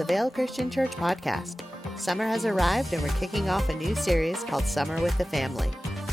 the Vail Christian Church podcast. Summer has arrived and we're kicking off a new series called Summer with the Family.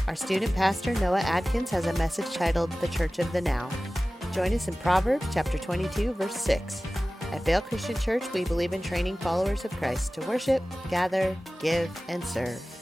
Our student pastor, Noah Adkins, has a message titled The Church of the Now. Join us in Proverbs chapter 22, verse 6. At Vail Christian Church, we believe in training followers of Christ to worship, gather, give, and serve.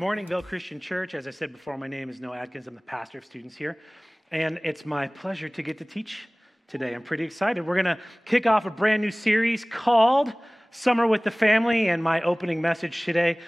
Good morning, Vail Christian Church. As I said before, my name is Noah Adkins. I'm the pastor of students here. And it's my pleasure to get to teach today. I'm pretty excited. We're going to kick off a brand new series called Summer with the Family. And my opening message today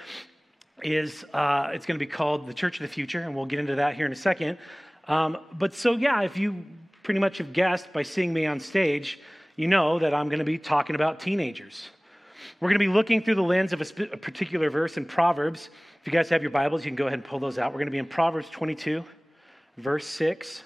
is uh, it's going to be called The Church of the Future. And we'll get into that here in a second. Um, but so, yeah, if you pretty much have guessed by seeing me on stage, you know that I'm going to be talking about teenagers. We're going to be looking through the lens of a, sp- a particular verse in Proverbs. If you guys have your Bibles, you can go ahead and pull those out. We're going to be in Proverbs 22, verse 6.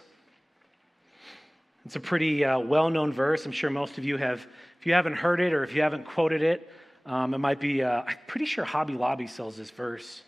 It's a pretty uh, well known verse. I'm sure most of you have, if you haven't heard it or if you haven't quoted it, um, it might be, uh, I'm pretty sure Hobby Lobby sells this verse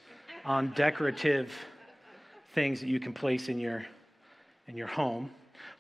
on decorative things that you can place in your, in your home.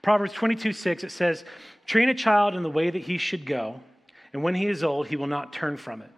Proverbs 22 6, it says, Train a child in the way that he should go, and when he is old, he will not turn from it.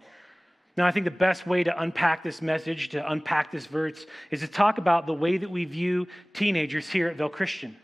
Now, I think the best way to unpack this message, to unpack this verse, is to talk about the way that we view teenagers here at Vail Christian,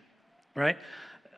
right?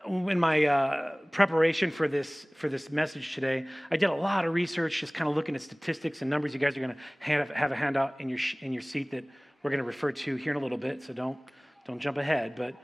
in my uh, preparation for this for this message today, I did a lot of research, just kind of looking at statistics and numbers. You guys are going to have a handout in your in your seat that we're going to refer to here in a little bit, so don't don't jump ahead. But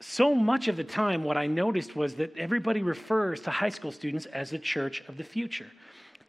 so much of the time, what I noticed was that everybody refers to high school students as the church of the future.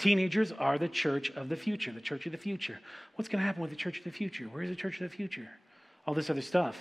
Teenagers are the church of the future, the church of the future. What's going to happen with the church of the future? Where is the church of the future? All this other stuff.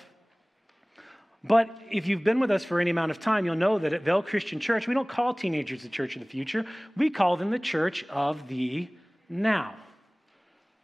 But if you've been with us for any amount of time, you'll know that at Vail Christian Church, we don't call teenagers the church of the future. We call them the church of the now.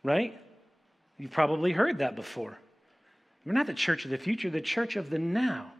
Right? You've probably heard that before. We're not the church of the future, the church of the now.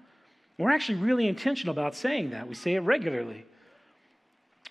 We're actually really intentional about saying that. We say it regularly.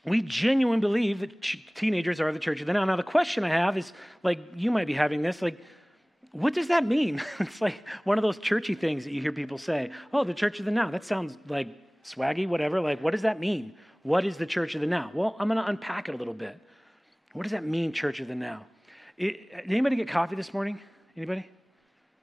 We genuinely believe that teenagers are the church of the now. Now, the question I have is like, you might be having this, like, what does that mean? it's like one of those churchy things that you hear people say. Oh, the church of the now. That sounds like swaggy, whatever. Like, what does that mean? What is the church of the now? Well, I'm going to unpack it a little bit. What does that mean, church of the now? It, did anybody get coffee this morning? Anybody?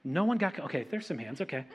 No one got Okay, there's some hands. Okay.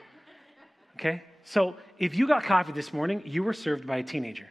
Okay. So if you got coffee this morning, you were served by a teenager.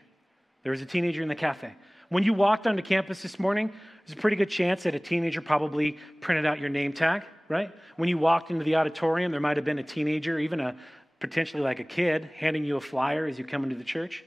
There was a teenager in the cafe. When you walked onto campus this morning, there's a pretty good chance that a teenager probably printed out your name tag right? When you walked into the auditorium, there might have been a teenager, even a potentially like a kid, handing you a flyer as you come into the church.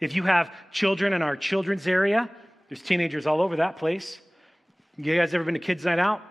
If you have children in our children's area, there's teenagers all over that place. You guys ever been to kids' night out?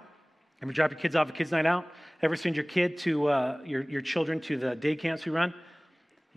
Ever drop your kids off at kids' night out? Ever send your kid to uh, your, your children to the day camps we run?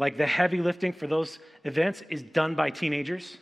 Like the heavy lifting for those events is done by teenagers.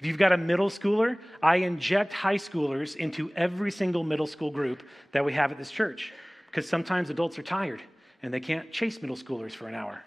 If you've got a middle schooler, I inject high schoolers into every single middle school group that we have at this church because sometimes adults are tired and they can't chase middle schoolers for an hour,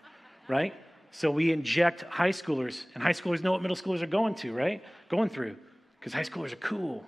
right? So we inject high schoolers, and high schoolers know what middle schoolers are going to, right? Going through, because high schoolers are cool,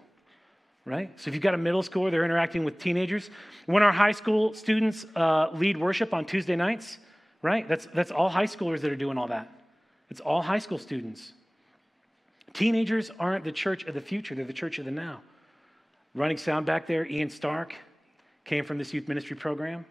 right? So if you've got a middle schooler, they're interacting with teenagers. When our high school students uh, lead worship on Tuesday nights, right? That's, that's all high schoolers that are doing all that. It's all high school students. Teenagers aren't the church of the future, they're the church of the now. Running sound back there, Ian Stark came from this youth ministry program.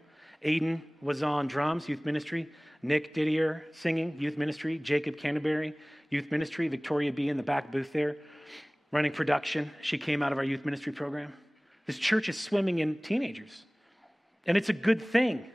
Aiden was on drums, youth ministry. Nick Didier singing, youth ministry. Jacob Canterbury, youth ministry. Victoria B in the back booth there, running production. She came out of our youth ministry program. This church is swimming in teenagers, and it's a good thing.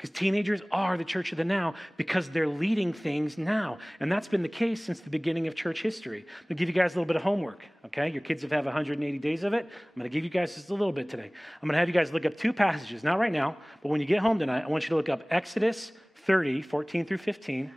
Because teenagers are the church of the now because they're leading things now. And that's been the case since the beginning of church history. I'm going to give you guys a little bit of homework, okay? Your kids have had 180 days of it. I'm going to give you guys just a little bit today. I'm going to have you guys look up two passages, not right now, but when you get home tonight, I want you to look up Exodus 30, 14 through 15,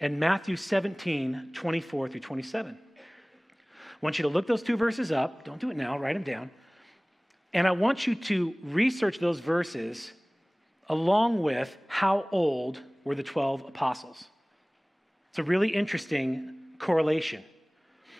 and Matthew 17, 24 through 27. I want you to look those two verses up. Don't do it now, write them down. And I want you to research those verses along with how old were the 12 apostles. It's a really interesting correlation.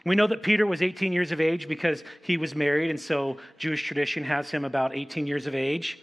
We know that Peter was 18 years of age because he was married, and so Jewish tradition has him about 18 years of age.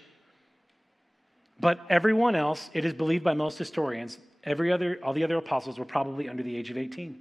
But everyone else, it is believed by most historians, every other, all the other apostles were probably under the age of 18.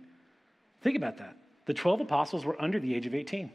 Think about that. The 12 apostles were under the age of 18.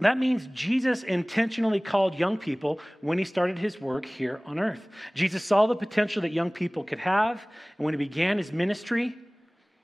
That means Jesus intentionally called young people when he started his work here on earth. Jesus saw the potential that young people could have, and when he began his ministry,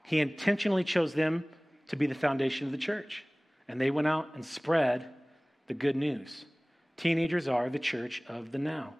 he intentionally chose them to be the foundation of the church. And they went out and spread the good news. Teenagers are the church of the now.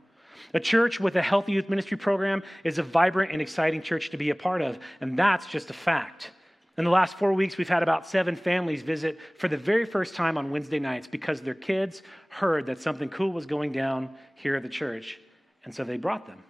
A church with a healthy youth ministry program is a vibrant and exciting church to be a part of, and that's just a fact. In the last four weeks, we've had about seven families visit for the very first time on Wednesday nights because their kids heard that something cool was going down here at the church, and so they brought them.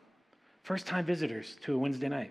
First time visitors to a Wednesday night.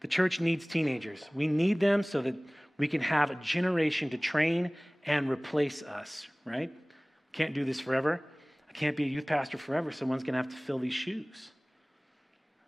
The church needs teenagers. We need them so that we can have a generation to train and replace us, right? Can't do this forever. I can't be a youth pastor forever. Someone's going to have to fill these shoes.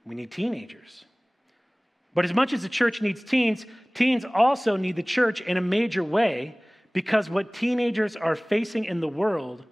We need teenagers. But as much as the church needs teens, teens also need the church in a major way because what teenagers are facing in the world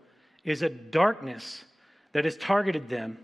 is a darkness that has targeted them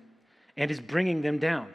and is bringing them down.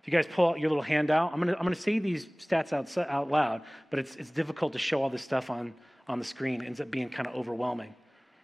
If you guys pull out your little handout, I'm to I'm gonna say these stats out, out loud, but it's, it's difficult to show all this stuff on, on the screen. It ends up being kind of overwhelming.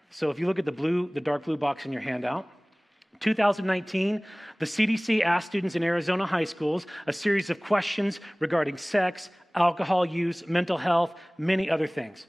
So if you look at the blue, the dark blue box in your handout, 2019, the CDC asked students in Arizona high schools a series of questions regarding sex, alcohol use, mental health, many other things.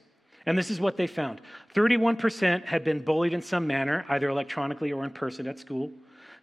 And this is what they found 31% had been bullied in some manner, either electronically or in person at school.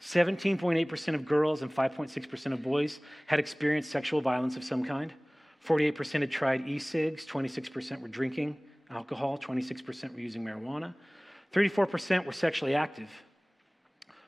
17.8% of girls and 5.6% of boys had experienced sexual violence of some kind. 48% had tried e cigs, 26% were drinking alcohol, 26% were using marijuana, 34% were sexually active.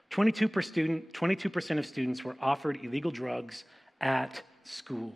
22 per student, 22% of students were offered illegal drugs at school.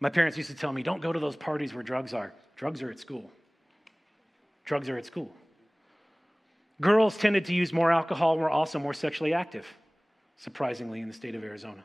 My parents used to tell me, don't go to those parties where drugs are. Drugs are at school. Drugs are at school. Girls tended to use more alcohol and were also more sexually active, surprisingly, in the state of Arizona.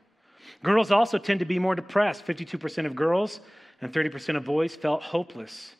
Girls also tend to be more depressed. 52% of girls and 30% of boys felt hopeless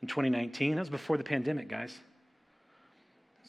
in 2019. That was before the pandemic, guys.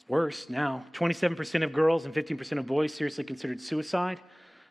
Worse now. 27% of girls and 15% of boys seriously considered suicide.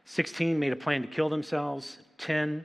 16 made a plan to kill themselves. 10%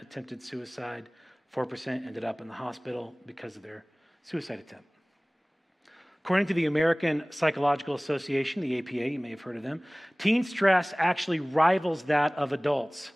attempted suicide. 4% ended up in the hospital because of their suicide attempt. According to the American Psychological Association, the APA, you may have heard of them, teen stress actually rivals that of adults,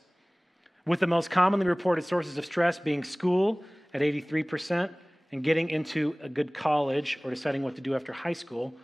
with the most commonly reported sources of stress being school at 83%, and getting into a good college or deciding what to do after high school,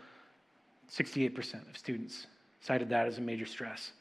68% of students cited that as a major stress.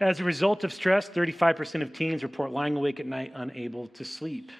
As a result of stress, 35% of teens report lying awake at night unable to sleep.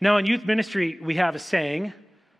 Now, in youth ministry, we have a saying.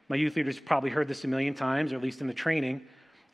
My youth leaders probably heard this a million times, or at least in the training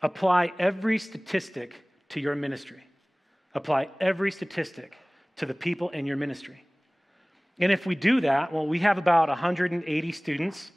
apply every statistic to your ministry. Apply every statistic to the people in your ministry. And if we do that, well, we have about 180 students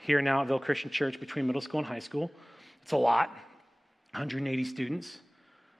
here now at Vail Christian Church between middle school and high school. It's a lot, 180 students.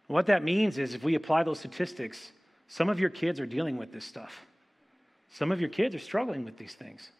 what that means is if we apply those statistics, some of your kids are dealing with this stuff. Some of your kids are struggling with these things.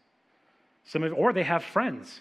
Some of, or they have friends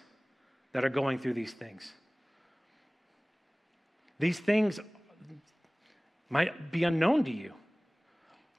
that are going through these things. These things might be unknown to you.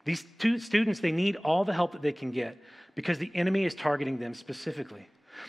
These two students, they need all the help that they can get because the enemy is targeting them specifically.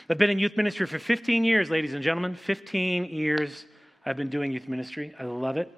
I've been in youth ministry for 15 years, ladies and gentlemen. 15 years I've been doing youth ministry. I love it.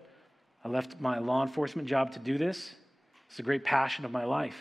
I left my law enforcement job to do this. It's a great passion of my life.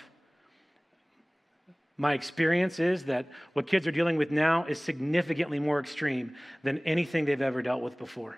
My experience is that what kids are dealing with now is significantly more extreme than anything they've ever dealt with before,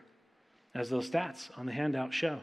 as those stats on the handout show.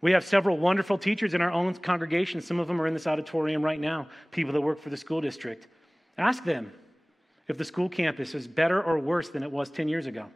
We have several wonderful teachers in our own congregation. Some of them are in this auditorium right now, people that work for the school district. Ask them if the school campus is better or worse than it was 10 years ago.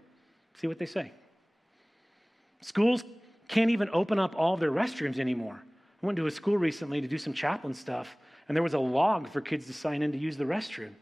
See what they say. Schools can't even open up all their restrooms anymore. I went to a school recently to do some chaplain stuff, and there was a log for kids to sign in to use the restroom.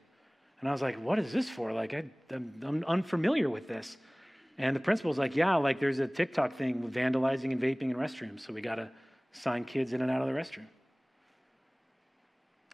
And I was like, what is this for? Like, I, am unfamiliar with this. And the principal's like, yeah, like there's a TikTok thing with vandalizing and vaping in restrooms, so we got to sign kids in and out of the restroom.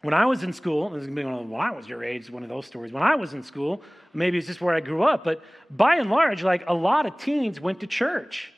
When I was in school, this is going to be one of when I was your age, one of those stories. When I was in school, maybe it's just where I grew up, but by and large, like a lot of teens went to church.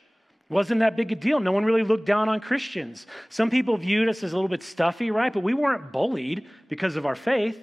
Wasn't that big a deal. No one really looked down on Christians. Some people viewed us as a little bit stuffy, right? But we weren't bullied because of our faith.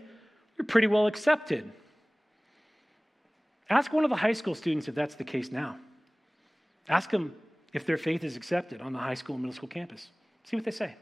We are pretty well accepted. Ask one of the high school students if that's the case now. Ask them if their faith is accepted on the high school and middle school campus. See what they say.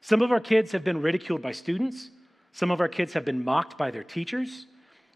Some of our kids have been ridiculed by students. Some of our kids have been mocked by their teachers.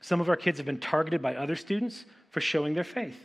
Some of our kids have been targeted by other students for showing their faith.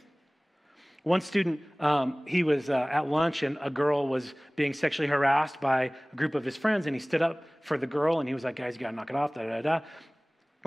One student, um, he was uh, at lunch and a girl was being sexually harassed by a group of his friends, and he stood up for the girl and he was like, Guys, you gotta knock it off, da da da.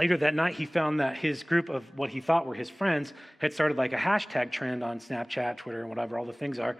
Later that night, he found that his group of what he thought were his friends had started like a hashtag trend on Snapchat, Twitter, and whatever all the things are.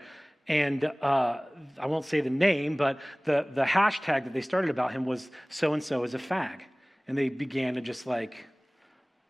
And uh, I won't say the name, but the, the hashtag that they started about him was so and so is a fag. And they began to just like,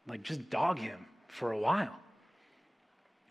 like just dog him for a while.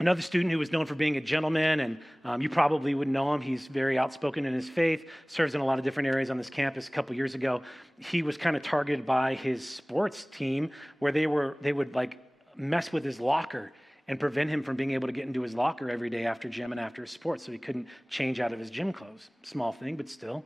Another student who was known for being a gentleman, and um, you probably would know him. He's very outspoken in his faith, serves in a lot of different areas on this campus. A couple years ago, he was kind of targeted by his sports team, where they were they would like mess with his locker and prevent him from being able to get into his locker every day after gym and after sports, so he couldn't change out of his gym clothes. Small thing, but still.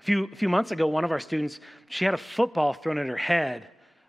A few, a few months ago, one of our students, she had a football thrown at her head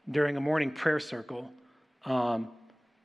during a morning prayer circle. Um,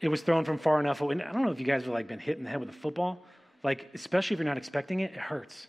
it was thrown from far enough away. I don't know if you guys have like been hit in the head with a football. Like, especially if you're not expecting it, it hurts.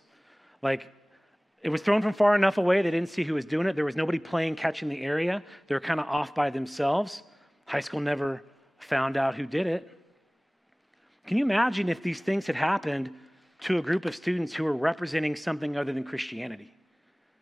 Like, it was thrown from far enough away, they didn't see who was doing it. There was nobody playing catch in the area. They were kind of off by themselves. High school never found out who did it. Can you imagine if these things had happened to a group of students who were representing something other than Christianity?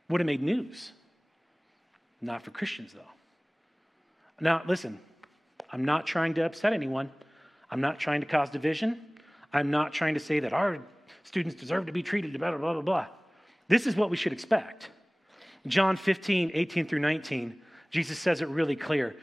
Would have made news. Not for Christians, though. Now, listen, I'm not trying to upset anyone. I'm not trying to cause division. I'm not trying to say that our students deserve to be treated blah, blah, blah, blah. This is what we should expect. John 15, 18 through 19, Jesus says it really clear.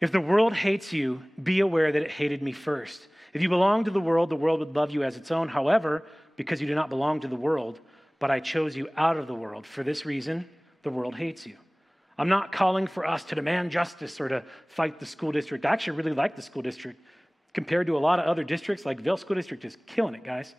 If the world hates you, be aware that it hated me first. If you belong to the world, the world would love you as its own. However, because you do not belong to the world, but I chose you out of the world, for this reason, the world hates you. I'm not calling for us to demand justice or to fight the school district. I actually really like the school district. Compared to a lot of other districts, like Vail School District is killing it, guys.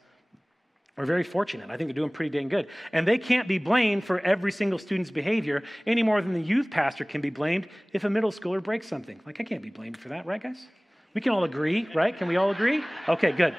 We're very fortunate. I think they're doing pretty dang good. And they can't be blamed for every single student's behavior any more than the youth pastor can be blamed if a middle schooler breaks something. Like, I can't be blamed for that, right, guys? We can all agree, right? Can we all agree? Okay, good.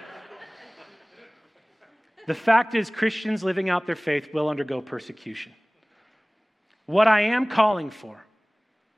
The fact is, Christians living out their faith will undergo persecution. What I am calling for,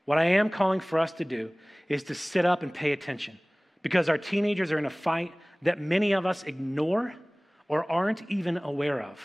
what I am calling for us to do, is to sit up and pay attention because our teenagers are in a fight that many of us ignore or aren't even aware of.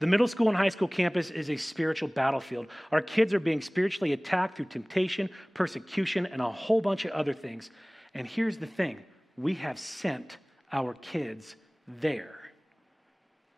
The middle school and high school campus is a spiritual battlefield. Our kids are being spiritually attacked through temptation, persecution, and a whole bunch of other things. And here's the thing we have sent our kids there.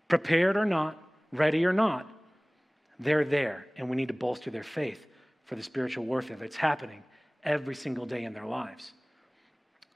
Prepared or not, ready or not, they're there, and we need to bolster their faith for the spiritual warfare that's happening every single day in their lives.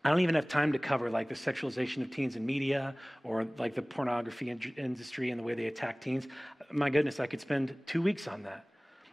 I don't even have time to cover like the sexualization of teens in media or like the pornography industry and the way they attack teens. My goodness, I could spend two weeks on that.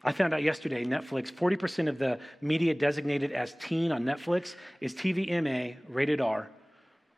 I found out yesterday Netflix, 40% of the media designated as teen on Netflix is TVMA rated R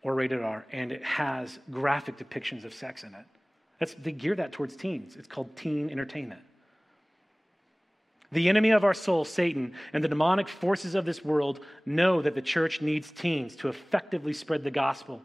or rated R, and it has graphic depictions of sex in it. That's, they gear that towards teens. It's called teen entertainment. The enemy of our soul, Satan, and the demonic forces of this world know that the church needs teens to effectively spread the gospel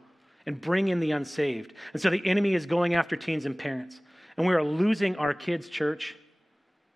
and bring in the unsaved. And so the enemy is going after teens and parents. And we are losing our kids, church.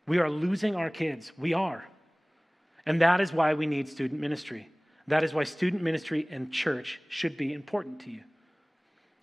We are losing our kids. We are. And that is why we need student ministry. That is why student ministry and church should be important to you.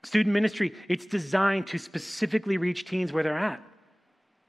Student ministry, it's designed to specifically reach teens where they're at.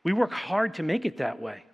We work hard to make it that way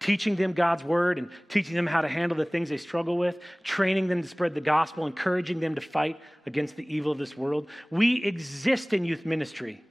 teaching them God's word and teaching them how to handle the things they struggle with, training them to spread the gospel, encouraging them to fight against the evil of this world. We exist in youth ministry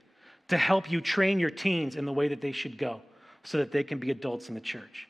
to help you train your teens in the way that they should go so that they can be adults in the church.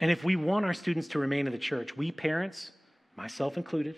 And if we want our students to remain in the church, we parents, myself included,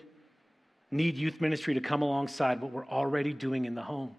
need youth ministry to come alongside what we're already doing in the home.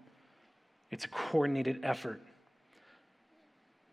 It's a coordinated effort.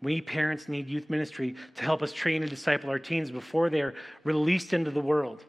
We parents need youth ministry to help us train and disciple our teens before they're released into the world.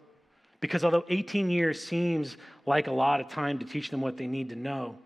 Because although 18 years seems like a lot of time to teach them what they need to know,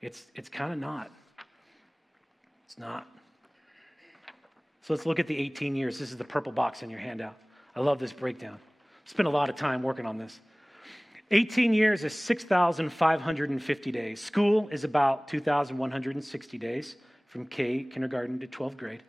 it's, it's kind of not. It's not. So let's look at the 18 years. This is the purple box in your handout. I love this breakdown. Spent a lot of time working on this. 18 years is 6,550 days. School is about 2,160 days from K, kindergarten to 12th grade.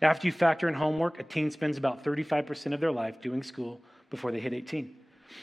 After you factor in homework, a teen spends about 35% of their life doing school before they hit 18.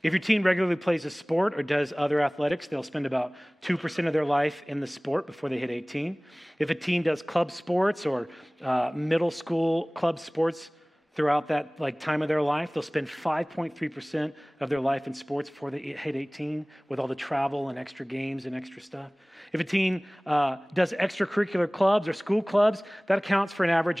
If your teen regularly plays a sport or does other athletics, they'll spend about 2% of their life in the sport before they hit 18. If a teen does club sports or uh, middle school club sports throughout that like time of their life, they'll spend 5.3% of their life in sports before they hit 18 with all the travel and extra games and extra stuff. If a teen uh, does extracurricular clubs or school clubs, that accounts for an average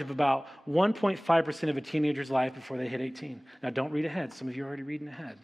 of about 1.5% of a teenager's life before they hit 18. Now, don't read ahead. Some of you are already reading ahead.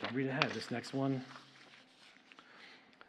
Don't read ahead. This next one.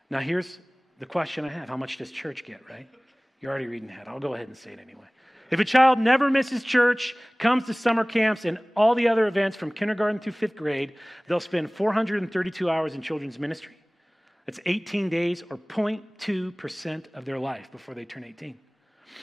Now, here's the question I have How much does church get, right? You're already reading ahead. I'll go ahead and say it anyway. If a child never misses church, comes to summer camps and all the other events from kindergarten through fifth grade, they'll spend 432 hours in children's ministry. That's 18 days or 0.2% of their life before they turn 18.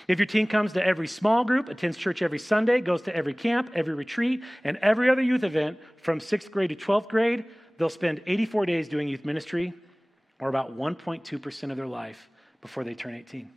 If your teen comes to every small group, attends church every Sunday, goes to every camp, every retreat, and every other youth event from sixth grade to 12th grade, they'll spend 84 days doing youth ministry, or about 1.2% of their life before they turn 18.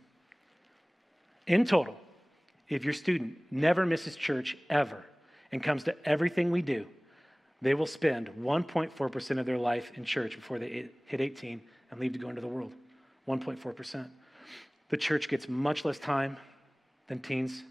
In total, if your student never misses church ever and comes to everything we do, they will spend 1.4% of their life in church before they hit 18 and leave to go into the world. 1.4%. The church gets much less time than teens,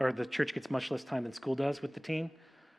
or the church gets much less time than school does with the teen,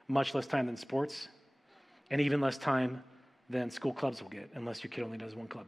much less time than sports, and even less time than school clubs will get, unless your kid only does one club.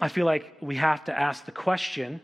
I feel like we have to ask the question.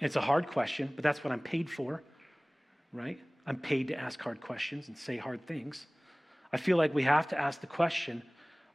It's a hard question, but that's what I'm paid for, right? I'm paid to ask hard questions and say hard things. I feel like we have to ask the question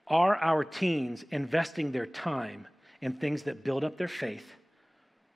are our teens investing their time in things that build up their faith,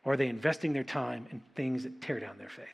or are they investing their time in things that tear down their faith?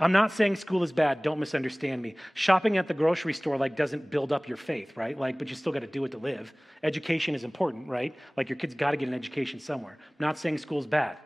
I'm not saying school is bad, don't misunderstand me. Shopping at the grocery store like doesn't build up your faith, right? Like but you still got to do it to live. Education is important, right? Like your kids got to get an education somewhere. I'm not saying school's bad.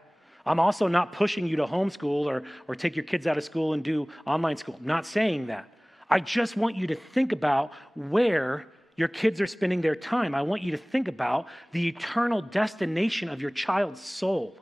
I'm also not pushing you to homeschool or, or take your kids out of school and do online school. not saying that. I just want you to think about where your kids are spending their time. I want you to think about the eternal destination of your child's soul.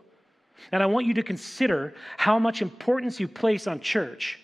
And I want you to consider how much importance you place on church,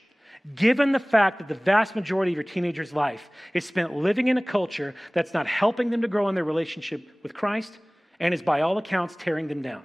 given the fact that the vast majority of your teenager's life is spent living in a culture that's not helping them to grow in their relationship with Christ and is, by all accounts, tearing them down.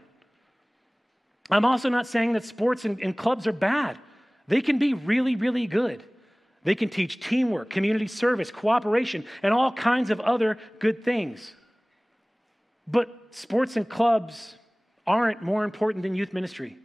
I'm also not saying that sports and, and clubs are bad. They can be really, really good. They can teach teamwork, community service, cooperation, and all kinds of other good things. But sports and clubs aren't more important than youth ministry.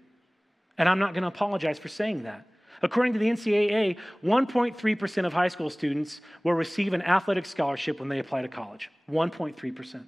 And I'm not going to apologize for saying that. According to the NCAA, 1.3% of high school students will receive an athletic scholarship when they apply to college. 1.3%.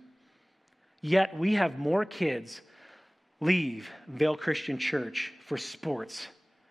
Yet we have more kids leave Vail Christian Church for sports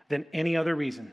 than any other reason.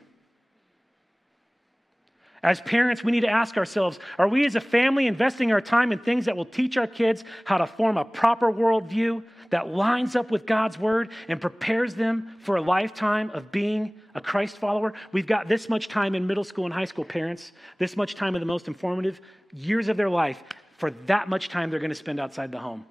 As parents, we need to ask ourselves are we as a family investing our time in things that will teach our kids how to form a proper worldview that lines up with God's word and prepares them for a lifetime of being a Christ follower? We've got this much time in middle school and high school, parents, this much time in the most informative years of their life for that much time they're going to spend outside the home.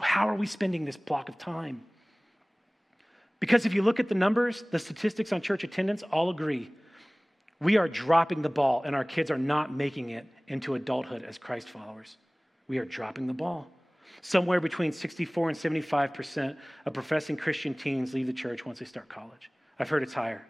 How are we spending this block of time? Because if you look at the numbers, the statistics on church attendance all agree. We are dropping the ball, and our kids are not making it into adulthood as Christ followers. We are dropping the ball. Somewhere between 64 and 75% of professing Christian teens leave the church once they start college. I've heard it's higher,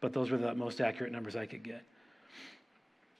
but those were the most accurate numbers I could get.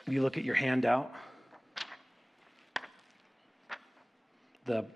You look at your handout, the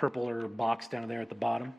purple or box down there at the bottom.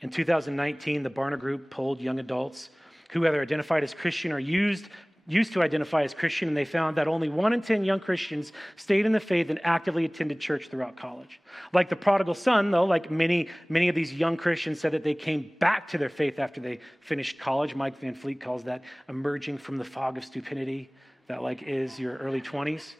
In 2019, the Barna Group polled young adults who either identified as Christian or used, used to identify as Christian, and they found that only one in 10 young Christians stayed in the faith and actively attended church throughout college. Like the prodigal son, though, like many, many of these young Christians said that they came back to their faith after they finished college. Mike Van Fleet calls that emerging from the fog of stupidity that like is your early 20s,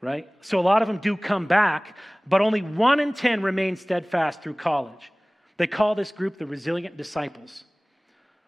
right? So a lot of them do come back, but only one in 10 remain steadfast through college. They call this group the resilient disciples.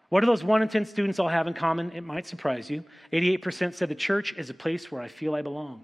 What do those one in 10 students all have in common? It might surprise you. 88% said the church is a place where I feel I belong.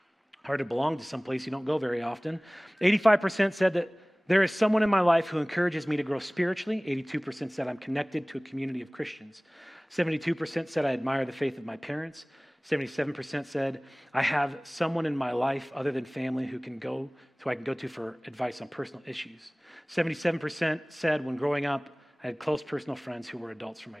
Hard to belong to some place you don't go very often. 85% said that there is someone in my life who encourages me to grow spiritually. 82% said I'm connected to a community of Christians. 72% said I admire the faith of my parents. 77% said I have someone in my life other than family who can go who I can go to for advice on personal issues. 77% said when growing up I had close personal friends who were adults from my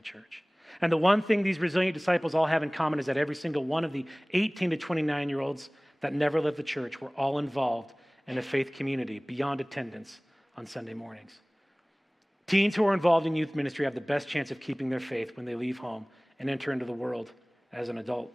church. And the one thing these resilient disciples all have in common is that every single one of the 18 to 29 year olds that never left the church were all involved in a faith community beyond attendance on Sunday mornings. Teens who are involved in youth ministry have the best chance of keeping their faith when they leave home and enter into the world as an adult.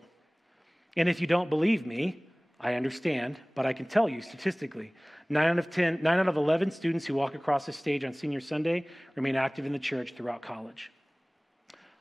And if you don't believe me, I understand, but I can tell you statistically, 9 out of 10, 9 out of 11 students who walk across the stage on senior Sunday remain active in the church throughout college.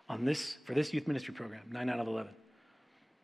On this, for this youth ministry program, 9 out of 11.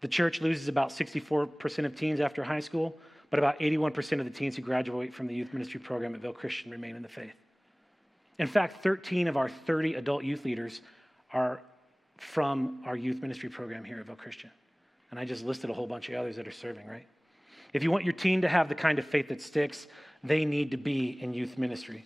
The church loses about 64% of teens after high school, but about 81% of the teens who graduate from the youth ministry program at Vail Christian remain in the faith. In fact, 13 of our 30 adult youth leaders are from our youth ministry program here at Vail Christian. And I just listed a whole bunch of others that are serving, right? If you want your teen to have the kind of faith that sticks, they need to be in youth ministry.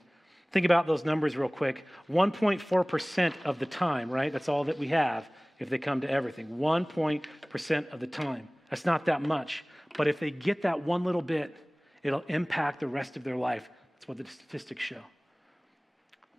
Think about those numbers real quick 1.4% of the time, right? That's all that we have if they come to everything. 1% of the time. That's not that much. But if they get that one little bit, it'll impact the rest of their life. That's what the statistics show.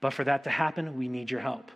But for that to happen, we need your help.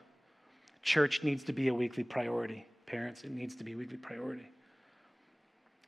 Church needs to be a weekly priority. Parents, it needs to be a weekly priority.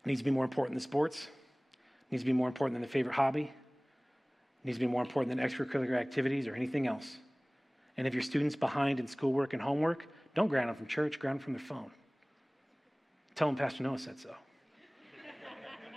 Needs to be more important than sports. Needs to be more important than the favorite hobby. Needs to be more important than extracurricular activities or anything else. And if your student's behind in schoolwork and homework, don't ground them from church, ground them from their phone. Tell them Pastor Noah said so.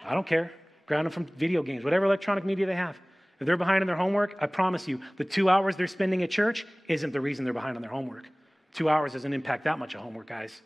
I don't care. Ground them from video games, whatever electronic media they have. If they're behind on their homework, I promise you, the two hours they're spending at church isn't the reason they're behind on their homework. Two hours doesn't impact that much of homework, guys.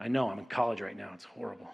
I know, I'm in college right now. It's horrible.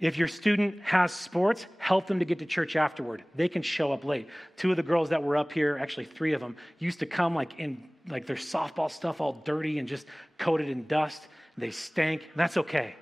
If your student has sports, help them to get to church afterward. They can show up late. Two of the girls that were up here, actually three of them, used to come like in like their softball stuff all dirty and just coated in dust. They stank. That's okay.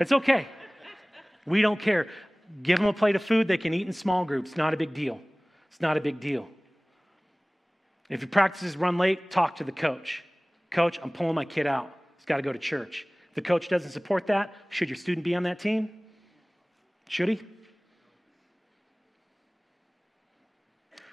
It's okay. We don't care. Give them a plate of food they can eat in small groups. Not a big deal. It's not a big deal. If your practices run late, talk to the coach. Coach, I'm pulling my kid out. He's got to go to church. If the coach doesn't support that, should your student be on that team? Should he?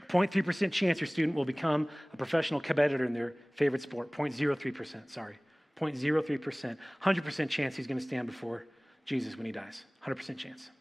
0.3% chance your student will become a professional competitor in their favorite sport. 0.03%, sorry. 0.03%. 100% chance he's going to stand before Jesus when he dies. 100% chance.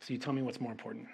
So you tell me what's more important.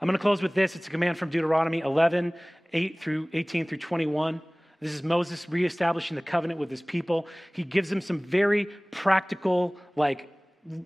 I'm going to close with this. It's a command from Deuteronomy 11, 8 through 18 through 21. This is Moses reestablishing the covenant with his people. He gives them some very practical, like,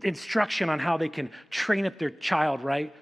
instruction on how they can train up their child, right?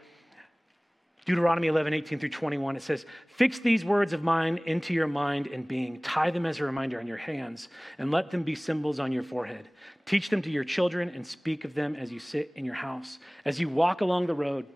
Deuteronomy 11, 18 through 21, it says, Fix these words of mine into your mind and being, tie them as a reminder on your hands, and let them be symbols on your forehead. Teach them to your children and speak of them as you sit in your house, as you walk along the road,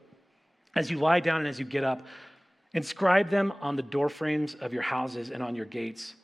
as you lie down and as you get up. Inscribe them on the doorframes of your houses and on your gates,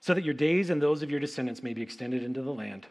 so that your days and those of your descendants may be extended into the land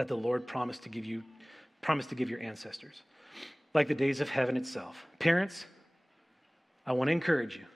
that the Lord promised to give you, promised to give your ancestors like the days of heaven itself. Parents, I want to encourage you.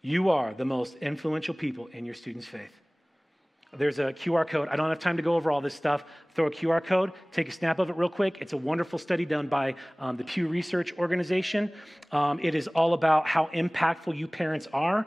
You are the most influential people in your students' faith. There's a QR code. I don't have time to go over all this stuff. Throw a QR code, take a snap of it real quick. It's a wonderful study done by um, the Pew Research Organization. Um, it is all about how impactful you parents are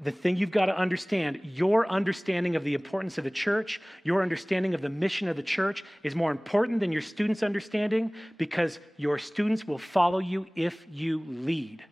the thing you've got to understand your understanding of the importance of the church, your understanding of the mission of the church is more important than your students' understanding because your students will follow you if you lead.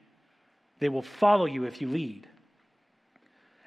They will follow you if you lead.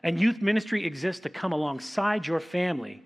And youth ministry exists to come alongside your family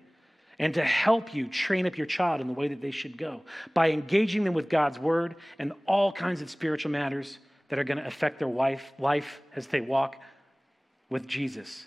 and to help you train up your child in the way that they should go by engaging them with God's word and all kinds of spiritual matters that are going to affect their life, life as they walk with Jesus.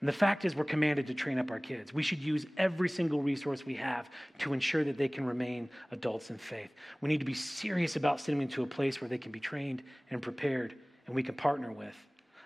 And the fact is, we're commanded to train up our kids. We should use every single resource we have to ensure that they can remain adults in faith. We need to be serious about sending them to a place where they can be trained and prepared and we can partner with,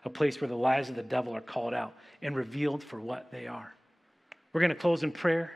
a place where the lies of the devil are called out and revealed for what they are. We're going to close in prayer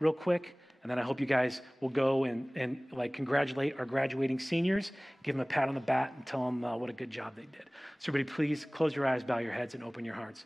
real quick. And then I hope you guys will go and, and like congratulate our graduating seniors, give them a pat on the back, and tell them uh, what a good job they did. So, everybody, please close your eyes, bow your heads, and open your hearts.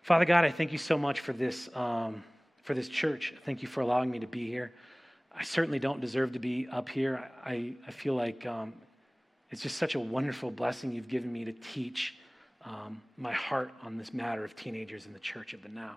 Father God, I thank you so much for this, um, for this church. Thank you for allowing me to be here. I certainly don't deserve to be up here. I, I feel like um, it's just such a wonderful blessing you've given me to teach um, my heart on this matter of teenagers in the church of the now.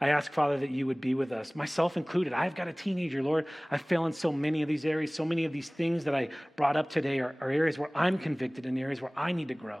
I ask, Father, that you would be with us, myself included. I've got a teenager, Lord. I fail in so many of these areas. So many of these things that I brought up today are, are areas where I'm convicted and areas where I need to grow.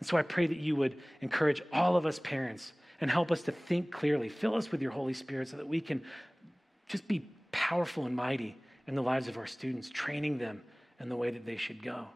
And so I pray that you would encourage all of us parents and help us to think clearly. Fill us with your Holy Spirit so that we can just be powerful and mighty in the lives of our students, training them in the way that they should go.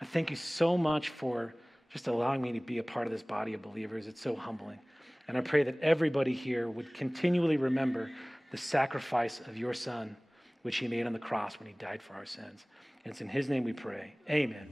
I thank you so much for just allowing me to be a part of this body of believers. It's so humbling. And I pray that everybody here would continually remember the sacrifice of your Son, which he made on the cross when he died for our sins. And it's in his name we pray. Amen.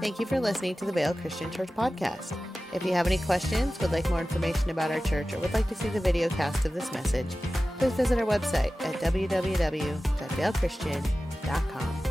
Thank you for listening to the Vail Christian Church podcast. If you have any questions, would like more information about our church, or would like to see the video cast of this message, please visit our website at www.vailchristian.com.